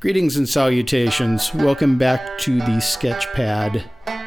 Greetings and salutations. Welcome back to the Sketchpad.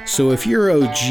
So, if you're OG,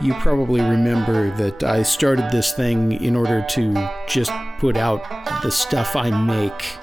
you probably remember that I started this thing in order to just put out the stuff I make.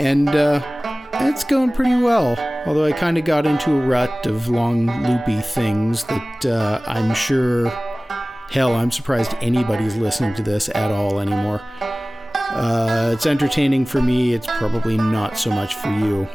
And uh, it's going pretty well. Although I kind of got into a rut of long, loopy things that uh, I'm sure, hell, I'm surprised anybody's listening to this at all anymore. Uh, it's entertaining for me, it's probably not so much for you.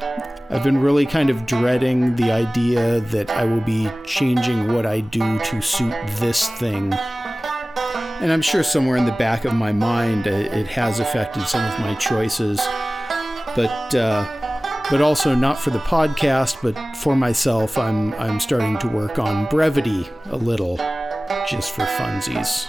I've been really kind of dreading the idea that I will be changing what I do to suit this thing. And I'm sure somewhere in the back of my mind uh, it has affected some of my choices. But uh, but also not for the podcast, but for myself, I'm I'm starting to work on brevity a little, just for funsies,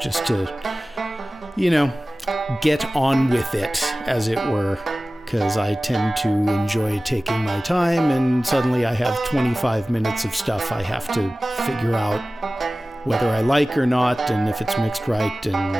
just to, you know, get on with it, as it were, because I tend to enjoy taking my time, and suddenly I have 25 minutes of stuff I have to figure out whether I like or not, and if it's mixed right, and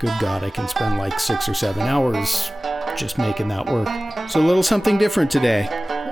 good God, I can spend like six or seven hours just making that work. So, a little something different today.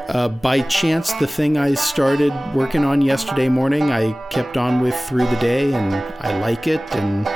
Uh, by chance, the thing I started working on yesterday morning, I kept on with through the day, and I like it, and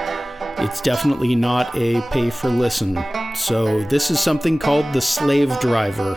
it's definitely not a pay for listen. So, this is something called the Slave Driver.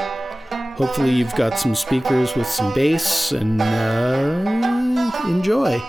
Hopefully, you've got some speakers with some bass and uh, enjoy.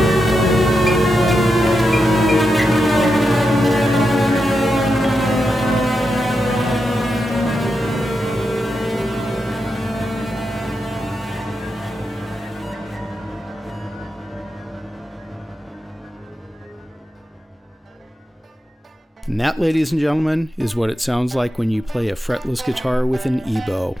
And that, ladies and gentlemen, is what it sounds like when you play a fretless guitar with an EBow.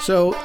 So,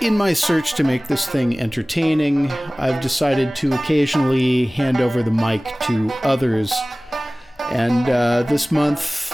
in my search to make this thing entertaining, I've decided to occasionally hand over the mic to others. And uh, this month,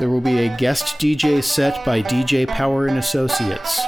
there will be a guest DJ set by DJ Power and Associates.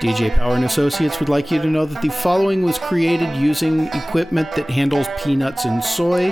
DJ Power and Associates would like you to know that the following was created using equipment that handles peanuts and soy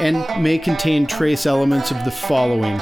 and may contain trace elements of the following.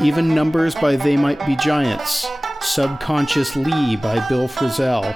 Even Numbers by They Might Be Giants, Subconscious Lee by Bill Frisell,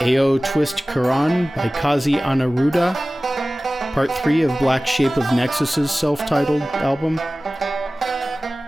AO Twist Quran by Kazi Anaruda, Part 3 of Black Shape of Nexus's self titled album,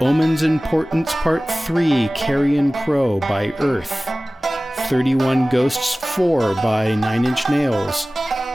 Omens Portents Part 3 Carrion Crow by Earth, 31 Ghosts 4 by Nine Inch Nails,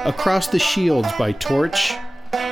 Across the Shields by Torch,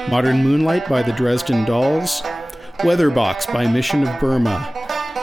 Modern Moonlight by the Dresden Dolls, Weatherbox by Mission of Burma,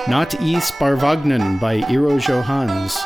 Not i Sparvagnen by Eero Johans,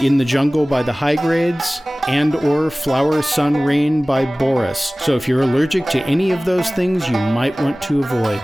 In the Jungle by the High Grades, and or Flower Sun Rain by Boris. So if you're allergic to any of those things, you might want to avoid.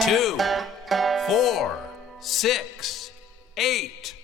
Two, four, six, eight,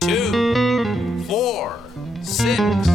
two, four, six,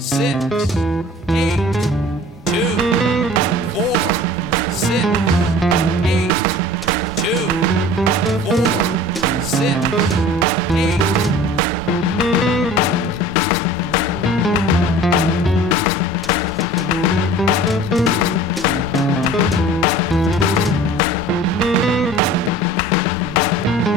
six,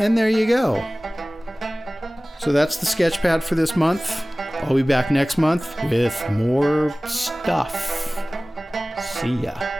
And there you go. So that's the sketchpad for this month. I'll be back next month with more stuff. See ya.